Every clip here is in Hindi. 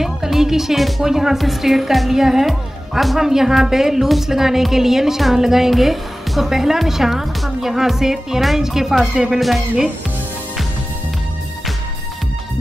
कली की शेप को यहाँ से स्ट्रेट कर लिया है। अब हम यहाँ पे लूप्स लगाने के लिए निशान लगाएँगे। तो पहला निशान हम यहाँ से तेरह इंच के फासले पे लगाएँगे।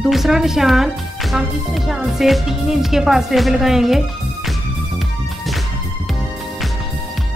दूसरा निशान हम इस निशान से तीन इंच के फासले पे लगाएँगे।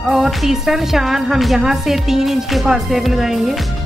और तीसरा निशान हम यहाँ से तीन इंच के फासले पे लगाएँगे।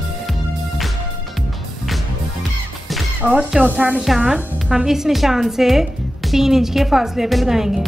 और चौथा निशान, हम इस निशान से तीन इंच के फासले पे लगाएँगे।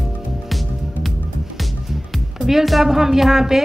तो अब हम यहाँ पे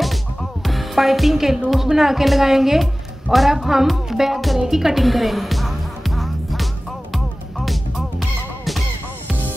पाइपिंग के लूज बना के लगाएँगे और अब हम बैक गले की कटिंग करेंगे।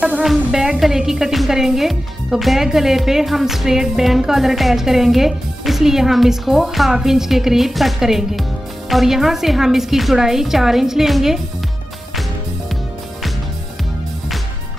अब हम बैक गले की कटिंग करेंगे। तो बैक गले पे हम स्ट्रेट बैंड कॉलर अटैच करेंगे। इसलिए हम इसको हाफ़ इंच के करीब कट करेंगे। और यहाँ से हम इसकी चौड़ाई चार इंच लेंगे।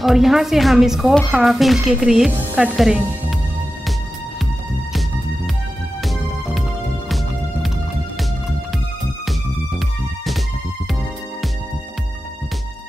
और यहाँ से हम इसको हाफ़ इंच के करीब कट करेंगे।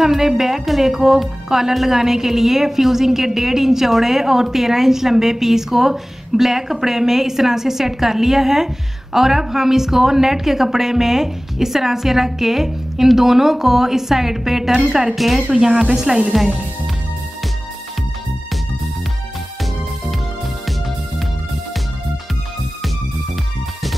हमने बैक गले को कॉलर लगाने के लिए फ्यूजिंग के डेढ़ इंच चौड़े और तेरह इंच लंबे पीस को ब्लैक कपड़े में इस तरह से सेट कर लिया है। और अब हम इसको नेट के कपड़े में इस तरह से रख के इन दोनों को इस साइड पे टर्न करके तो यहाँ पे सिलाई लगाएँगे।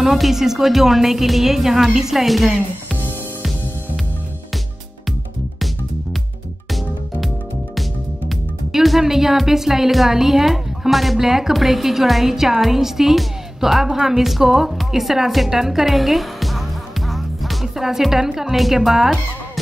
दोनों पीसेस को जोड़ने के लिए यहाँ भी सिलाई लगाएँगे यूज़ हमने यहाँ पे सिलाई लगा ली है। हमारे ब्लैक कपड़े की चौड़ाई चार इंच थी। तो अब हम इसको इस तरह से टर्न करेंगे। इस तरह से टर्न करने के बाद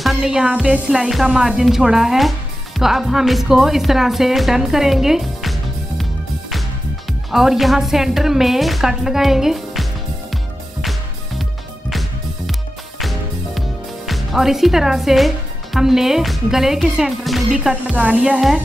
हमने यहाँ पे सिलाई का मार्जिन छोड़ा है। तो अब हम इसको इस तरह से टर्न करेंगे। और यहाँ सेंटर में कट लगाएँगे। और इसी तरह से हमने गले के सेंटर में भी कट लगा लिया है।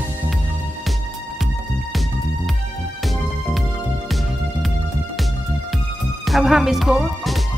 अब हम इसको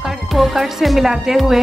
कट को कट से मिलाते हुए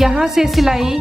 यहाँ से सिलाई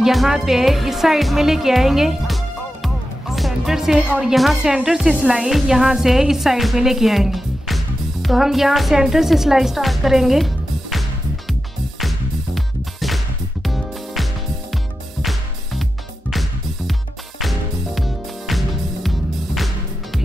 यहाँ पे इस साइड में लेके आएँगे। सेंटर से और यहाँ सेंटर से सिलाई यहाँ से इस साइड पे लेके आएँगे। तो हम यहाँ सेंटर से सिलाई स्टार्ट करेंगे।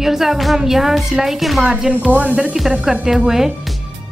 फिर अब हम यहाँ सिलाई के मार्जिन को अंदर की तरफ़ करते हुए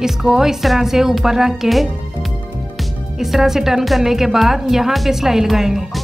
इसको इस तरह से ऊपर रख के, इस तरह से टर्न करने के बाद यहाँ पे सिलाई लगाएँगे।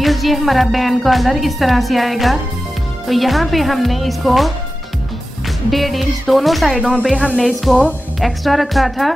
व्यूज़ ये हमारा बैंड कॉलर इस तरह से आएगा। तो यहाँ पे हमने इसको डेढ़ इंच दोनों साइडों पे हमने इसको एक्स्ट्रा रखा था।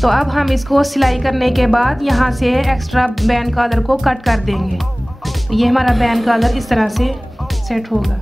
तो अब हम इसको सिलाई करने के बाद यहाँ से एक्स्ट्रा बैंड कॉलर को कट कर देंगे। तो ये हमारा बैंड कॉलर इस तरह से सेट होगा।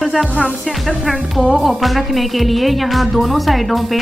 तो जब हम सेंटर फ्रंट को ओपन रखने के लिए यहाँ दोनों साइडों पे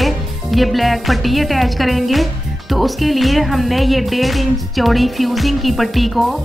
ये ब्लैक पट्टी अटैच करेंगे। तो उसके लिए हमने ये डेढ़ इंच चौड़ी फ्यूजिंग की पट्टी को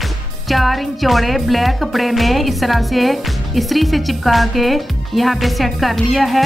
चार इंच चौड़े ब्लैक कपड़े में इस तरह से इस्त्री से चिपका के यहाँ पे सेट कर लिया है।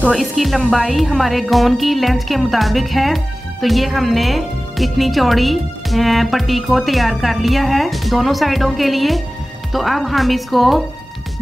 तो इसकी लंबाई हमारे गाउन की लेंथ के मुताबिक है। तो ये हमने इतनी चौड़ी पट्टी को तैयार कर लिया है दोनों साइडों के लिए। तो अब हम इसको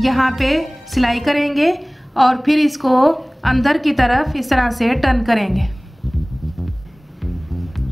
यहाँ पे सिलाई करेंगे और फिर इसको अंदर की तरफ़ इस तरह से टर्न करेंगे।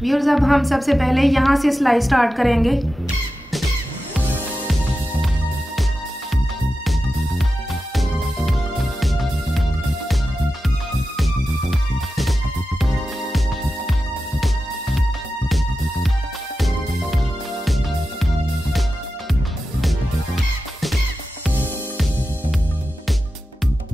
व्यूर्स अब हम सबसे पहले यहाँ से सिलाई स्टार्ट करेंगे।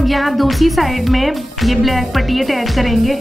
हम यहाँ दूसरी साइड में ये ब्लैक पट्टी अटैच करेंगे।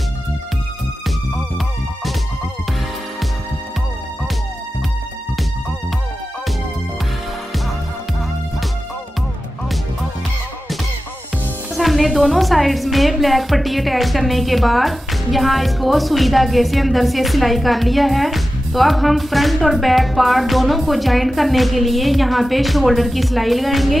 हमने दोनों साइड्स में ब्लैक पट्टी अटैच करने के बाद यहाँ इसको सुई धागे से अंदर से सिलाई कर लिया है। तो अब हम फ्रंट और बैक पार्ट दोनों को जॉइंट करने के लिए यहाँ पे शोल्डर की सिलाई लगाएँगे।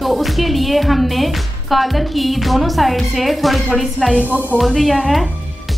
तो उसके लिए हमने कॉलर की दोनों साइड से थोड़ी थोड़ी सिलाई को खोल दिया है।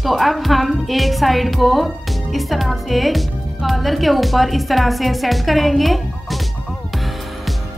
तो अब हम एक साइड को इस तरह से कॉलर के ऊपर इस तरह से सेट करेंगे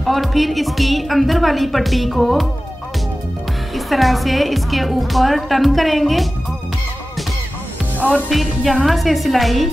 और फिर इसकी अंदर वाली पट्टी को इस तरह से इसके ऊपर टर्न करेंगे। और फिर यहाँ से सिलाई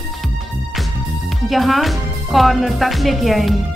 यहाँ कॉर्नर तक लेके आएँगे।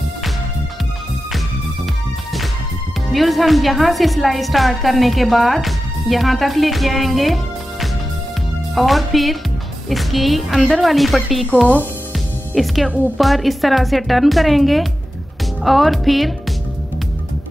व्यूर्स हम यहाँ से सिलाई स्टार्ट करने के बाद यहाँ तक लेके आएँगे और फिर इसकी अंदर वाली पट्टी को इसके ऊपर इस तरह से टर्न करेंगे और फिर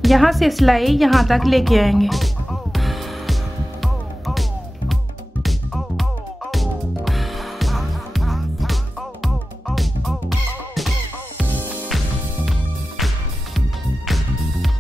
यहाँ से सिलाई यहाँ तक लेके आएँगे।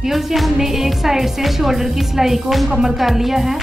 व्यूर्स ये हमने एक साइड से शोल्डर की सिलाई को मुकम्मल कर लिया है।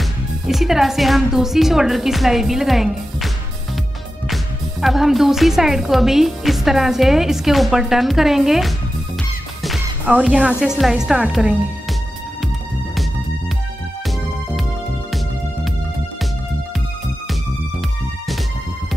इसी तरह से हम दूसरी शोल्डर की सिलाई भी लगाएँगे। अब हम दूसरी साइड को भी इस तरह से इसके ऊपर टर्न करेंगे और यहाँ से सिलाई स्टार्ट करेंगे।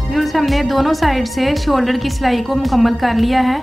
व्यूर्स हमने दोनों साइड से शोल्डर की सिलाई को मुकम्मल कर लिया है।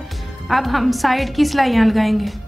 अब हम साइड की सिलाइयाँ लगाएँगे।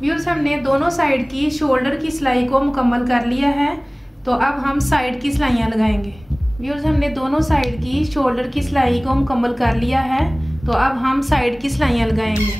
व्यूर्स हमने दोनों साइड की शोल्डर की सिलाई को मुकम्मल कर लिया है। तो अब हम साइड की सिलाइयाँ लगाएँगे। व्यूर्स हमने दोनों साइड की शोल्डर की सिलाई को मुकम्मल कर लिया है। तो अब हम साइड की सिलाइयाँ लगाएँगे।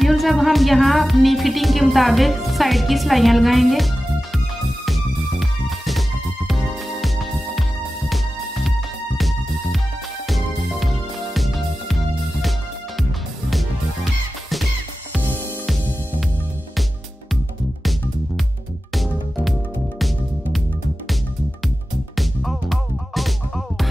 व्यूर्स अब हम यहाँ अपनी फिटिंग के मुताबिक साइड की सिलाइयाँ लगाएँगे।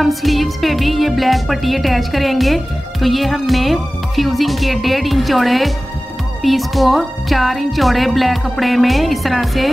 हम स्लीव्स पे भी ये ब्लैक पट्टी अटैच करेंगे। तो ये हमने फ्यूजिंग के डेढ़ इंच चौड़े पीस को चार इंच चौड़े ब्लैक कपड़े में इस तरह से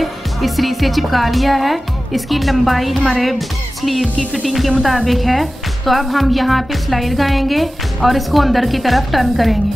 इसरी से चिपका लिया है। इसकी लंबाई हमारे स्लीव की फिटिंग के मुताबिक है। तो अब हम यहाँ पे सिलाई लगाएँगे और इसको अंदर की तरफ़ टर्न करेंगे।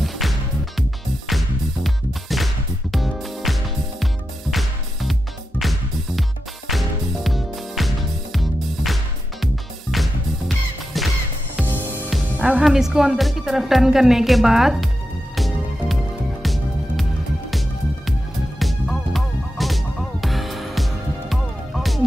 हम इसको अंदर की तरफ़ टर्न करने के बाद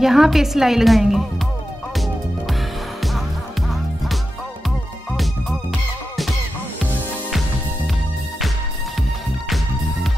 यहाँ पे सिलाई लगाएँगे।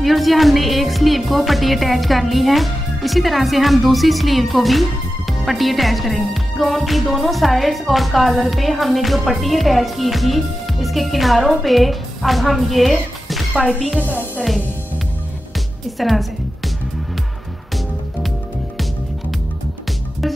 ये हमने एक स्लीव को पट्टी अटैच कर ली है। इसी तरह से हम दूसरी स्लीव को भी पट्टी अटैच करेंगे। गाउन की दोनों साइड्स और कालर पे हमने जो पट्टी अटैच की थी, इसके किनारों पे अब हम ये पाइपिंग अटैच करेंगे। इस तरह से।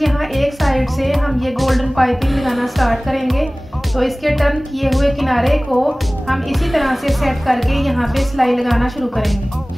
यहाँ एक साइड से हम ये गोल्डन पाइपिंग लगाना स्टार्ट करेंगे। तो इसके टर्न किए हुए किनारे को हम इसी तरह से सेट करके यहाँ पे सिलाई लगाना शुरू करेंगे।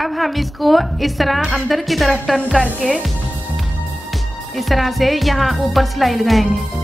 अब हम इसको इस तरह अंदर की तरफ़ टर्न करके इस तरह से यहाँ ऊपर सिलाई लगाएँगे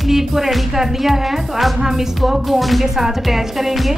स्लीव को रेडी कर लिया है तो अब हम इसको गोन के साथ अटैच करेंगे।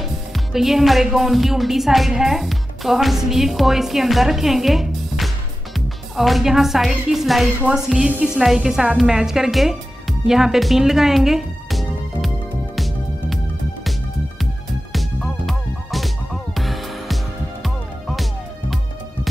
तो ये हमारे गोन की उल्टी साइड है तो हम स्लीव को इसके अंदर रखेंगे। और यहाँ साइड की सिलाई को स्लीव की सिलाई के साथ मैच करके यहाँ पे पिन लगाएँगे।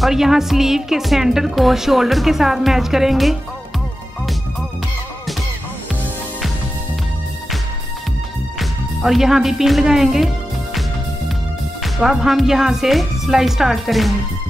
और यहाँ स्लीव के सेंटर को शोल्डर के साथ मैच करेंगे। और यहाँ भी पिन लगाएँगे। तो अब हम यहाँ से सिलाई स्टार्ट करेंगे।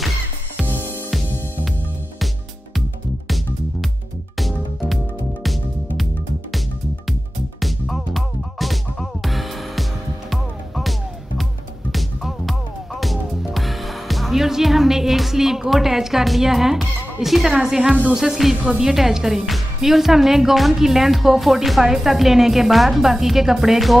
लिया है। इसी तरह से हम दूसरे स्लीव को भी अटैच करेंगे। व्यूर्स हमने गाउन की लेंथ को 45 तक लेने के बाद बाकी के कपड़े को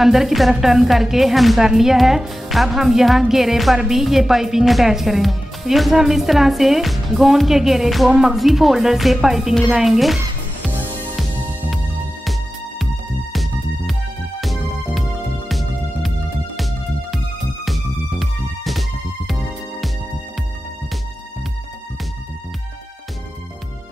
अंदर की तरफ़ टर्न करके हम कर लिया है। अब हम यहाँ घेरे पर भी ये पाइपिंग अटैच करेंगे। व्यूर्स हम इस तरह से गोन के घेरे को मगजी फोल्डर से पाइपिंग लगाएँगे।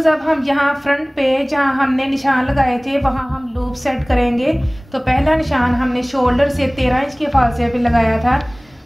व्यूर्स अब हम यहाँ फ्रंट पे जहाँ हमने निशान लगाए थे, वहाँ हम लूप सेट करेंगे। तो पहला निशान हमने शोल्डर से तेरह इंच के फासले पे लगाया था।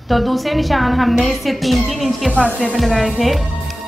तो दूसरे निशान हमने इससे तीन तीन इंच के फासले पे लगाए थे।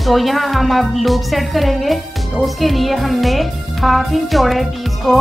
तो यहाँ हम अब लूप सेट करेंगे। तो उसके लिए हमने हाफ़ इंच चौड़े पीस को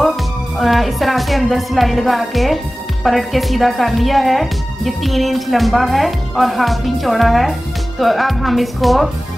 इस तरह से अंदर सिलाई लगा के पलट के सीधा कर लिया है। ये तीन इंच लंबा है और हाफ़ इंच चौड़ा है। तो अब हम इसको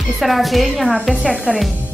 इस तरह से यहाँ पे सेट करेंगे।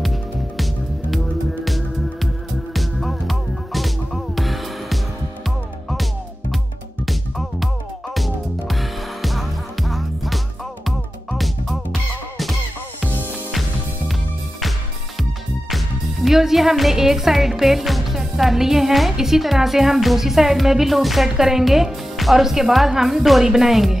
ये हमने एक साइड पे लूप सेट कर लिए हैं। इसी तरह से हम दूसरी साइड में भी लूप सेट करेंगे और उसके बाद हम डोरी बनाएँगे।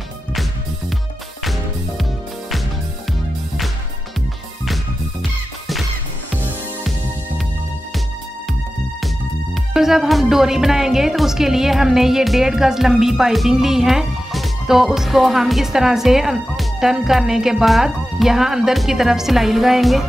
जब हम डोरी बनाएँगे तो उसके लिए हमने ये डेढ़ गज लंबी पाइपिंग ली है। तो उसको हम इस तरह से टर्न करने के बाद यहाँ अंदर की तरफ़ सिलाई लगाएँगे।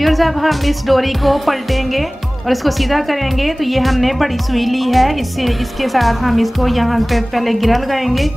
फिर जब हम इस डोरी को पलटेंगे और इसको सीधा करेंगे। तो ये हमने बड़ी सुई ली है। इससे, इसके साथ हम इसको यहाँ पे पहले गिरा लगाएँगे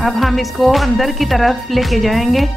अब हम इसको अंदर की तरफ़ लेके जाएँगे।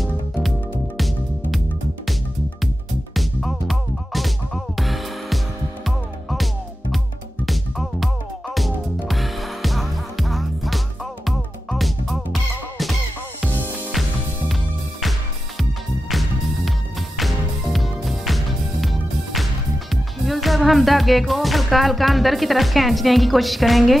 धागे को हल्का हल्का अंदर की तरफ़ खींचने की कोशिश करेंगे।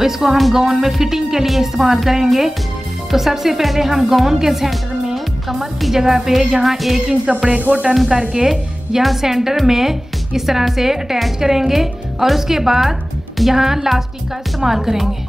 तो इसको हम गाउन में फिटिंग के लिए इस्तेमाल करेंगे। तो सबसे पहले हम गाउन के सेंटर में कमर की जगह पे यहाँ एक इंच कपड़े को टर्न करके यहाँ सेंटर में इस तरह से अटैच करेंगे और उसके बाद यहाँ लास्टिक का इस्तेमाल करेंगे।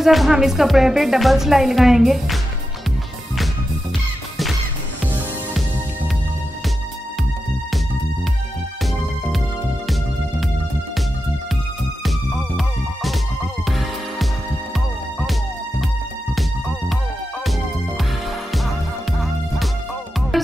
व्यूअर्स अब हम इस कपड़े पे डबल सिलाई लगाएँगे।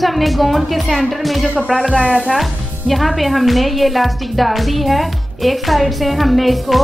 हमने गोंद के सेंटर में जो कपड़ा लगाया था, यहाँ पे हमने ये इलास्टिक डाल दी है। एक साइड से हमने इसको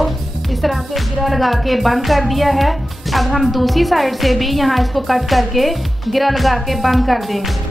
इस तरह से गिरा लगा के बंद कर दिया है, अब हम दूसरी साइड से भी यहाँ इसको कट करके गिरा लगा के बंद कर देंगे।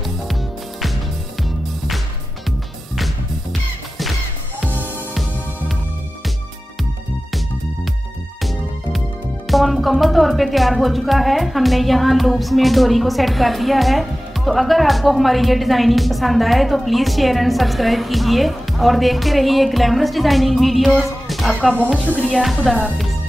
फ़ोन मुकम्मल तौर पे तैयार हो चुका है। हमने यहाँ लूप्स में डोरी को सेट कर दिया है। तो अगर आपको हमारी ये डिज़ाइनिंग पसंद आए तो प्लीज़ शेयर एंड सब्सक्राइब कीजिए और देखते रहिए ग्लैमरस डिज़ाइनिंग वीडियोस। आपका बहुत शुक्रिया खुदा हाफिज़।